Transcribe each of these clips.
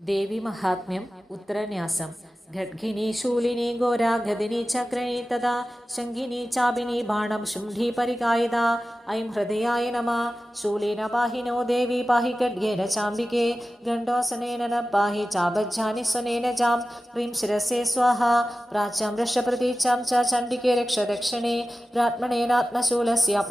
ദേവി മഹാത്മ്യം ഉത്തരന്യാസം खड्गिनी शूलिनी घोरागदिनी चक्रिणी तदा, शङ्गिनी चाबिनी बाणं शुण्ढी परिगायदा ऐं हृदयाय नमः। शूलेन पाहि नो देवी, पाहि खड्गेन चाम्बिके। गण्डोसनेन न पाहि चाबज्जानि स्वनेन जां ह्रीं शिरसे स्वाहा। प्राच्यां वृषप्रतीचां च चण्डिके रक्ष दक्षिणे। ब्राह्मणेनात्मशूलस्याम्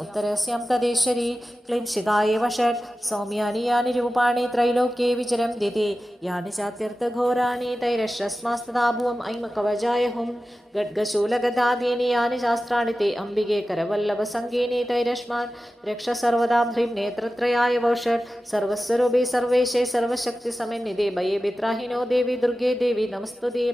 उत्तरस्यां तदेश्वरी क्लीं शिखाय वषट्। सौम्यानि यानि रूपाणि त्रैलोक्ये विचरं दिति यानि चात्यर्थघोराणि तैरश्रस्मास्तदा। സാബുവം ഐമകവചായഹും ഗഡ്ഗശൂലഗദാദീനി യാനി ശാസ്ത്രാണി തേ അംബികെ കരവല്ലഭസംഗീനി തൈരശ്മാൻ രക്ഷ സർവദാം ഹ്രീം നേത്രത്രയായ വൗഷഡ് സർവസ്വരൂപി സർവേശേ സർവശക്തി സമന്വിതേ ഭയേ വിത്രാഹിനോ ദേവി ദുർഗേ ദേവി നമസ്തുതേ.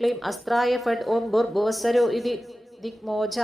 ക്ലീം അസ്ത്രായ ഫഡ് ഓം ഭുർഭുവസ്വരോ ഇതി. ദിഗ്മോജ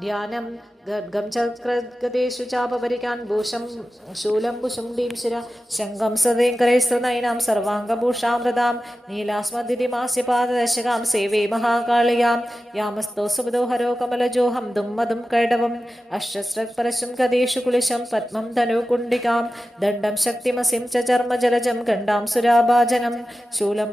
ധ്യാനം ഗർഗം ചക്രഗതേഷു ചാപവരിക്കാൻ ഭൂഷം ശൂലം കുശുണ്ടീം ശിര ശംഖം സദയങ്കരൈസ്ത്രനൈനാം സർവാംഗഭൂഷാമൃതാം നീലാസ്മതിമാസ്യപാദശകാം സേവേ മഹാകാളിയാം യാമസ്തോ സുമതോ ഹരോ കമലജോഹം ദുമ്മതും കൈടവം അശ്വസ്രപരശും ഗതേഷു കുളിശം പത്മം ധനുകുണ്ഡികാം ദണ്ഡം ശക്തിമസിം ച ചർമ്മജലജം ഖണ്ഡാം സുരാഭാജനം ശൂലം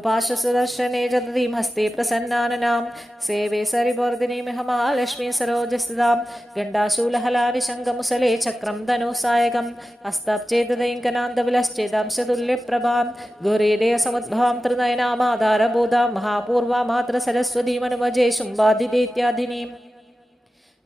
പാശ്വസുദർശനേ ചതീം ഹസ്തേ പ്രസന്നാനനാം സേവേ സരിവർദിനീമിഹമാ ലക്ഷ്മീ സരോജസ്ഥിതാം ഗണ്ടാശൂലഹലാരിശങ്കമുസലേ ചക്രം ധനുസായകം ഹസ്താബ്ചേതദൈങ്കനാന്തവിലശ്ചേതാംശതുല്യപ്രഭാം ഗുരീരേസമുദ്ഭവാം ത്രിനയനാമാധാരഭൂതാം മഹാപൂർവാമാത്ര സരസ്വതീമനുമജേശും ബാധിതേത്യാധിനീം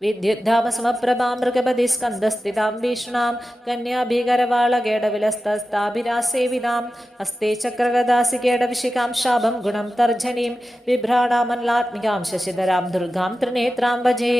विद्युद्धामसमप्रभां मृगपति स्कन्दस्थितां भीषणां से हस्ते चक्रगदासिकेडविशिखां शाभं गुणम तर्जनी, बिभ्राणामल्लात्मिकां शशिधरां, दुर्गां त्रिनेत्रां भजे,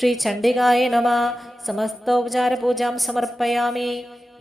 श्रीचण्डिकाय नमः समस्तोपचारपूजां समर्पयामि।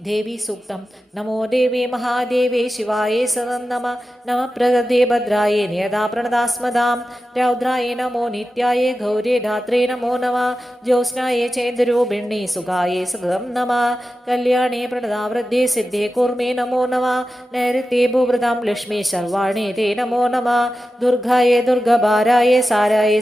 देवी सूक्तं नमो देवे महादेवे शिवाय सदं नम नम प्रगदे भद्राय नियदा प्रणदास्मदां रौद्राय नमो नित्याय गौरे धात्रे नमो नमः। ज्योत्स्नाय चेन्द्ररूपिण्ये सुगाय सदं नमः। कल्याणे प्रणदावृद्धे सिद्धे कूर्मे नमो नमः। नैऋत्ये भूवृतां लक्ष्मी सर्वाणि ते नमो नमः। दुर्गाय दुर्गभाराय साराय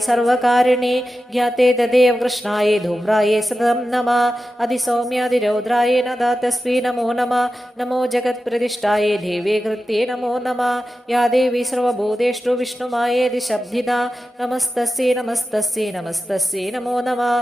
सर्वकारिणे। ज्ञाते तदेव कृष्णाय धूम्राय सदं नमः। अधिसौम्यादिरौद्राय नदा तस्मै नमो नमः नमो जगत्प्रतिष्ठाय देवे कृत्ये नमो नमः या देवी सर्वभूतेषु विष्णुमायेदि शब्दिदा नमस्तस्यै नमस्तस्यै नमस्तस्यै नमो नमः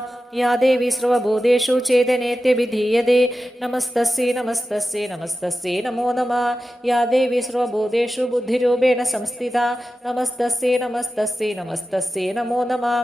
या देवी सर्वभूतेषु चेदनेत्यभिधीयते नमस्तस्यै नमस्तस्यै नमस्तस्यै नमो नमः या देवी सर्वभूतेषु बुद्धिरूपेण संस्थिता नमस्तस्यै नमस्तस्यै नमस्तस्यै नमो नमः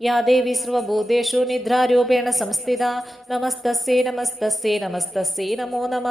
യാ ദേവി സർവഭൂതേഷു നിദ്രാരൂപേണ സംസ്ഥിത. നമസ്തസ്യേ നമസ്തസ്യേ നമസ്തസ്യേ നമോ നമ.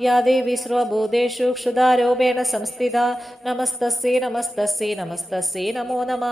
യാ ദേവി സർവഭൂതേഷു ക്ഷുതാരൂപേണ സംസ്ഥിത. നമസ്തസ്യേ നമസ്തസ്യേ നമസ്തസ്യേ നമോ നമ.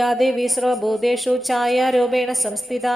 യാ ദേവി സർവഭൂതേഷു ഛായാരൂപേണ സംസ്ഥിത.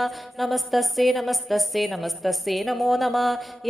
നമസ്തസ്യേ നമസ്തസ്യേ നമസ്തസ്യേ നമോ നമ.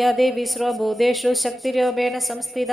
യാ ദേവി സർവഭൂതേഷു ശക്തിരൂപേണ സംസ്ഥിത.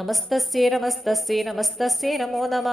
നമസ്തസ്യേ നമസ്തസ്യേ നമസ്തസ്യേ നമോ നമ.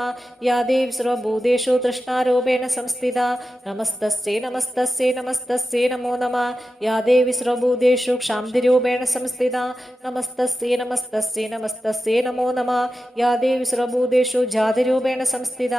യാ ദേവി സർവഭൂതേഷു തൃഷ്ണാരൂപേണ സംസ്ഥിത. നമ നമസ്തസ്യേ നമസ്തസ്യേ നമസ്തസ്യേ നമോ നമ. യാ ദേവി സർവഭൂതേഷു ക്ഷാന്തിരൂപേണ സംസ്ഥിത. നമസ്തസ്യേ നമസ്തസ്യേ നമസ്തസ്യേ നമോ നമ. യാ ദേവി സർവഭൂതേഷു ജാതിരൂപേണ സംസ്ഥിത.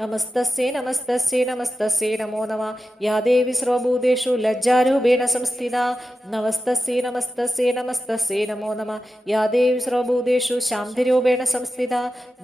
നമസ്തസ്യേ നമസ്തസ്യേ നമസ്തസ്യേ നമോ നമ. യാ ദേവി സർവഭൂതേഷു ലജ്ജാരൂപേണ സംസ്ഥിത. നമസ്തസ്യേ നമസ്തസ്യേ നമസ്തസ്യേ നമോ നമ. യാ ദേവി സർവഭൂതേഷു ശാന്തിരൂപേണ സംസ്ഥിത.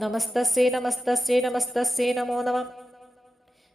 നമസ്തസ്യേ നമസ്തസ്യേ നമസ്തസ്യേ നമോ നമ.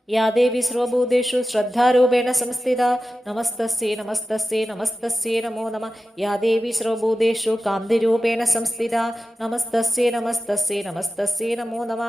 ಯಾ ದೇವಿ ಸರ್ವಭೂತೇಶು ಶ್ರದ್ಧಾರೂಪೇಣ ಸಂಸ್ಥಿತ, ನಮಸ್ತಸ್ಯೆ ನಮಸ್ತಸ್ಯೆ ನಮಸ್ತಸ್ಯೆ ನಮೋ ನಮ. ಯಾ ದೇವಿ ಸರ್ವಭೂತು ಕಾಂತಿರೂಪೇಣ ಸಂಸ್ಥಿತ, ನಮಸ್ತಸ್ಯೆ ನಮಸ್ತಸ್ಯೆ ನಮಸ್ತಸ್ಯೆ ನಮೋ ನಮ.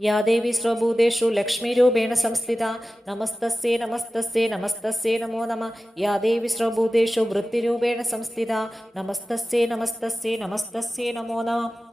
ಯಾ ದೇವಿ ಸ್ವಭೂತು ಲಕ್ಷ್ಮೀರೂಪೇಣ ಸಂಸ್ಥಿತ, ನಮಸ್ತಸ್ಯೆ ನಮಸ್ತಸ್ಯೆ ನಮಸ್ತಸ್ಯೆ ನಮೋ ನಮ. ಯಾ ದೇವಿ ಸ್ವಭೂತು ವೃತ್ತಿರೂಪೇಣ ಸಂಸ್ಥಿತ, ನಮಸ್ತಸ್ಯೆ ನಮಸ್ತಸ್ಯೆ ನಮಸ್ತಸ್ಯೆ ನಮೋ ನಮ.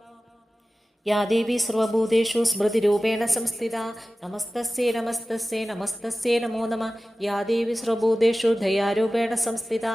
യാദേവി സർവഭൂതേഷു സ്മൃതിരൂപേണ സംസ്ഥിത. നമസ്തസ്യേ നമസ്തസ്യേ നമസ്തസ്യേ നമോ നമ. യാ ദേവി സർവഭൂതേഷു ദയാരൂപേണ സംസ്ഥിത.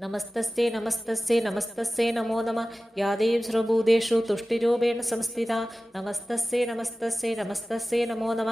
നമസ്തസ്യേ നമസ്തസ്യേ നമസ്തസ്യേ നമോ നമ. യാ ദേവി സർവഭൂതേഷു തുഷ്ടിരൂപേണ സംസ്ഥിത. നമസ്തസ്യേ നമസ്തസ്യേ നമസ്തസ്യേ നമോ നമ.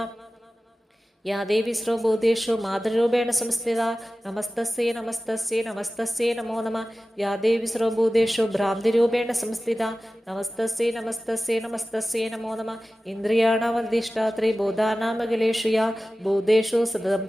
യാ ദേവി സ്രോബോധേഷു മാതൃരൂപേണ സംസ്ഥിത നമസ്തസ്യേ നമസ്തസ്യേ നമസ്തസ്യേ നമോ നമ. യാ ദേവി സ്രോബോധേഷു ഭ്രാന്തിരൂപേണ സംസ്ഥിത നമസ്തസ്യേ നമസ്തസ്യേ നമസ്തസ്യേ നമോ നമ. ഇന്ദ്രിയാണാമധിഷ്ഠാത്രി ബോധാനാമഖിലേഷു യാ ബോധേഷു സതതം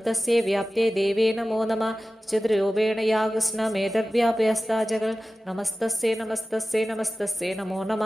വ്യാപ്തേ ദേവേ നമോ നമ. ചിത്രൂപേണ യാ കൃഷ്ണ മേധവ്യാപ്യസ്താജകൾ നമസ്തസ്യേ നമസ്തസ്യേ നമസ്തസ്യേ നമോ നമ.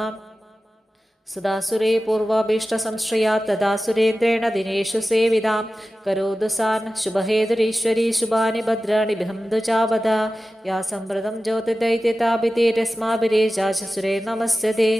സദാസുരേ പൂർവാഭീഷ്ടസംശ്രയാ തഥാ സുരേന്ദ്രേണ ദിനേഷു സേവിതാം. കരോതു സാൻ ശുഭഹേതുരീശ്വരീ ശുഭാനി ഭദ്രാണി ബിഹംതു ചാവത യാ സംവൃതം ജ്യോതിദൈത്യതാപിതേരസ്മാഭിരേജാശസുരേ നമസ്യതേ.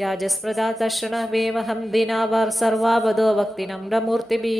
രാജസ്മൃതാ തർഷണവേവഹം ദിനാവാർ സർവാവതോ ഭക്തിനമ്രമൂർത്തിഭി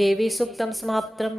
ദേവി സുക്തം സമാപ്തം.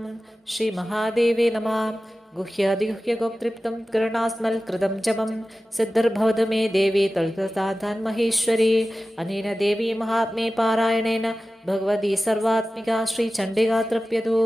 ശ്രീ മഹാദേവി നമാം. गुह्यादिगुह्यगोप्तृप्तं कृणास्मल्कृतं जपं सिद्धिर्भवतु मे देवी तल्कृताधान्महेश्वरी अनेन देवी महात्मे पारायणेन भगवती सर्वात्मिका श्रीचण्डिका तृप्यतु